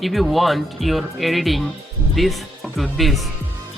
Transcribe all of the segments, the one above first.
if you want your editing this to this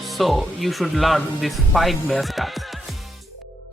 so you should learn these five match cards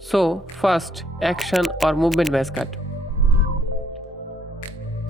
so first action or movement match card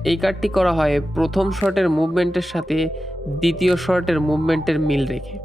এই কার্ডটি করা হয় প্রথম শটের মুভমেন্টের সাথে দ্বিতীয় শটের মুভমেন্টের মিল রেখে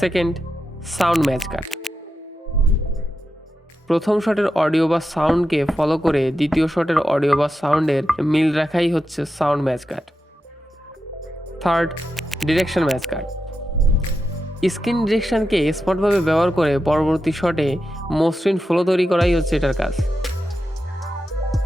সেকেন্ড সাউন্ড ম্যাচ কার্ড প্রথম শটের অডিও বা সাউন্ডকে ফলো করে দ্বিতীয় শটের অডিও বা সাউন্ডের মিল রাখাই হচ্ছে sound match card third, direction match card screen ডিরেকশনকে স্মার্টভাবে ব্যবহার করে পরবর্তী শটে মসৃণ ফ্লো তৈরি করাই হচ্ছে এটার কাজ।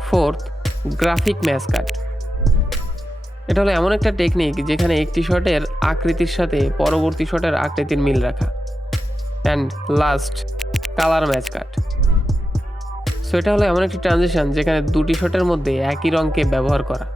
ফোর্থ গ্রাফিক ম্যাচ কাট এটা হলো এমন একটা টেকনিক যেখানে একটি শটের আকৃতির সাথে পরবর্তী শটের আকৃতির মিল রাখা। And last colour match cut so এটা হলো এমন একটি ট্রানজেকশন যেখানে দুটি শটের মধ্যে একই রঙকে ব্যবহার করা।